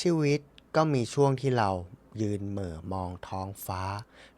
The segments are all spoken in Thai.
ชีวิตก็มีช่วงที่เรายืนเหม่อมองท้องฟ้า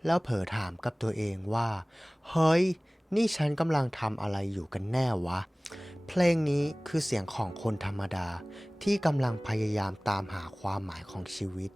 แล้วเผลอถามกับตัวเองว่า เฮ้ย นี่ฉันกำลังทำอะไรอยู่กันแน่วะ เพลงนี้คือเสียงของคนธรรมดา ที่กำลังพยายามตามหาความหมายของชีวิต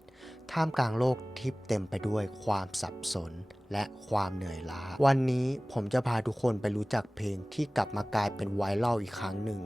ท่ามกลางโลกที่เต็มไปด้วยความสับสนและความเหนื่อยล้า วันนี้ผมจะพาทุกคนไปรู้จักเพลงที่กลับมากลายเป็นไวรัลอีกครั้งหนึ่ง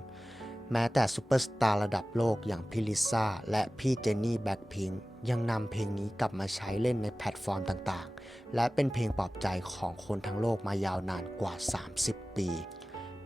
แม้แต่ซูเปอร์สตาร์ระดับโลกอย่างพี่ลิซ่าและพี่เจนนี่แบ็คพิงยังนำเพลงนี้กลับมาใช้เล่นในแพลตฟอร์มต่างๆ และเป็นเพลงปลอบใจของคนทั้งโลกมายาวนานกว่า 30 ปี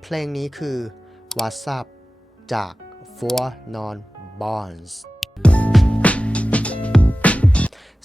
เพลงนี้คือ What's Up จาก Four Non Bonds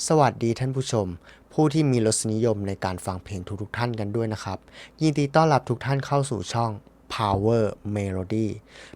สวัสดีท่านผู้ชม ผู้ที่มีรสนิยมในการฟังเพลงทุกๆท่านกันด้วยนะครับ ยินดีต้อนรับทุกท่านเข้าสู่ช่อง Power Melody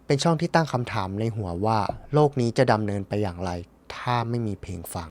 เป็นช่องที่ตั้งคำถามในหัวว่า โลกนี้จะดำเนินไปอย่างไร ถ้าไม่มีเพลงฟัง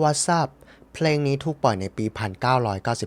What's Up เพลงนี้ถูกปล่อยในปี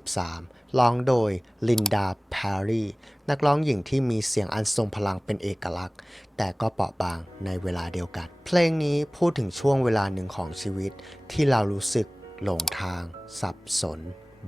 1993 ร้องโดยลินดาแพรรีนักร้องหญิงที่มีเสียงอันทรงพลังเป็นเอกลักษณ์ แต่ก็เปราะบางในเวลาเดียวกัน เพลงนี้พูดถึงช่วงเวลาหนึ่งของชีวิตที่เรารู้สึกหลงทาง สับสน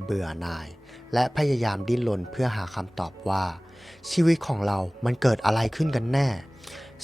เบื่อหน่าย และพยายามดิ้นรนเพื่อหาคำตอบว่า ชีวิตของเรามันเกิดอะไรขึ้นกันแน่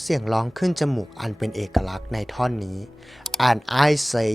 เสียงร้องขึ้นจมูกอันเป็นเอกลักษณ์ในท่อนนี้ and I say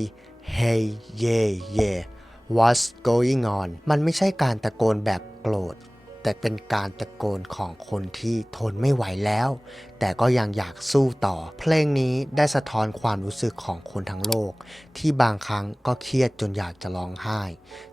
hey yeah yeah what's going on มันไม่ใช่การตะโกนแบบโกรธ แต่เป็นการตะโกนของคนที่ทนไม่ไหวแล้ว แต่ก็ยังอยากสู้ต่อ เพลงนี้ได้สะท้อนความรู้สึกของคนทั้งโลก ที่บางครั้งก็เครียดจนอยากจะร้องไห้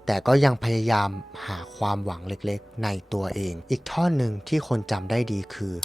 แต่ก็ยังพยายามหาความหวังเล็กๆ ในตัวเอง อีกท่อนหนึ่งที่คนจำได้ดีคือ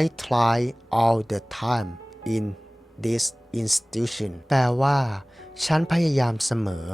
I try all the time in this institution แปลว่า ฉันพยายามเสมอ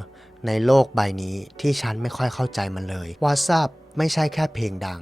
ในโลกใบนี้ที่ฉันไม่ค่อยเข้าใจมันเลย WhatsApp ไม่ใช่แค่เพลงดัง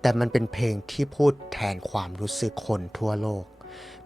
แต่มันเป็นเพลงที่พูดแทนความรู้สึกคนทั่วโลก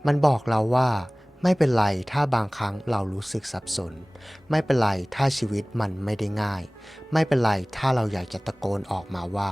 มันบอกเราว่าไม่เป็นไรถ้าบางครั้งเรารู้สึกสับสน ไม่เป็นไรถ้าชีวิตมันไม่ได้ง่าย ไม่เป็นไรถ้าเราอยากจะตะโกนออกมาว่า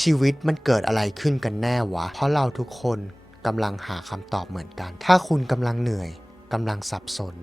ชีวิตมันเกิดอะไรขึ้นกันแน่วะ เพราะเราทุกคนกำลังหาคำตอบเหมือนกัน ถ้าคุณกำลังเหนื่อยกำลังสับสน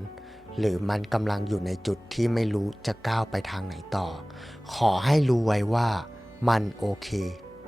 หรือมันกำลังอยู่ในจุดที่ไม่รู้จะก้าวไปทางไหนต่อ ขอให้รู้ไว้ว่ามันโอเค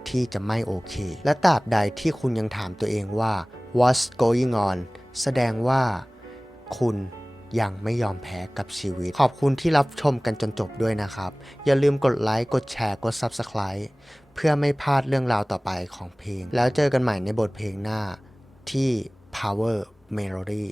ที่จะไม่โอเค และตราบใดที่คุณยังถามตัวเองว่า what's going on แสดงว่าคุณยังไม่ยอมแพ้กับชีวิต ขอบคุณที่รับชมกันจนจบด้วยนะครับ อย่าลืมกดไลค์ กดแชร์ กด Subscribe เพื่อไม่พลาดเรื่องราวต่อไปของเพลง แล้วเจอกันใหม่ในบทเพลงหน้าที่ Power เมโลดี้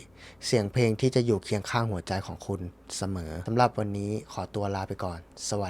เสียงเพลงที่จะอยู่เคียงข้างหัวใจของคุณเสมอสำหรับวันนี้ขอตัวลาไปก่อน สวัสดี